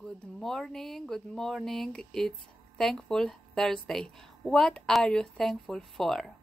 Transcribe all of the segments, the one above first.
Good morning, good morning. It's Thankful Thursday. What are you thankful for?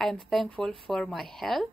I am thankful for my health,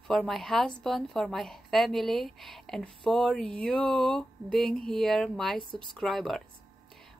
for my husband, for my family, and for you being here, my subscribers.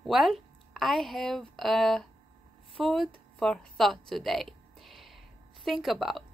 Well, I have a food for thought today. Think about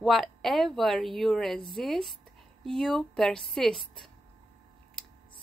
whatever you resist, you persist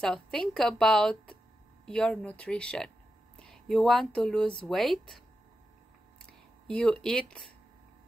so think about your nutrition. You want to lose weight? You eat,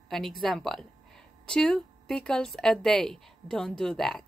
an example, two pickles a day. Don't do that.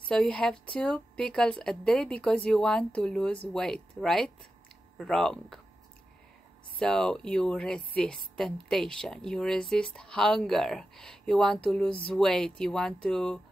So you have two pickles a day because you want to lose weight, right? Wrong. So you resist temptation, you resist hunger, you want to lose weight, you want to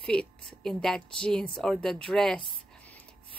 fit in that jeans or the dress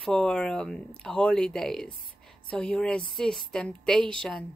for um, holidays. So you resist temptation.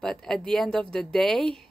But at the end of the day,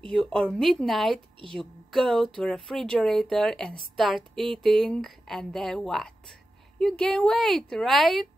you or midnight, you go to refrigerator and start eating and then what? You gain weight, right?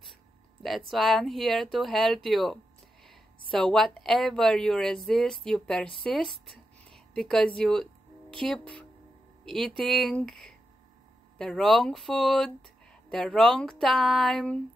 That's why I'm here to help you. So whatever you resist, you persist because you keep eating the wrong food the wrong time.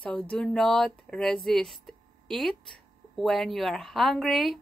So do not resist. Eat when you are hungry.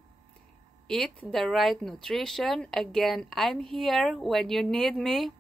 Eat the right nutrition. Again, I'm here when you need me.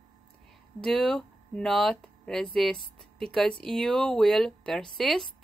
Do not resist because you will persist.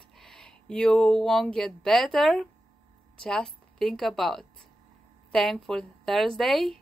You won't get better. Just think about Thankful Thursday,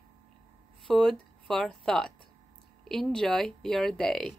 food for thought. Enjoy your day.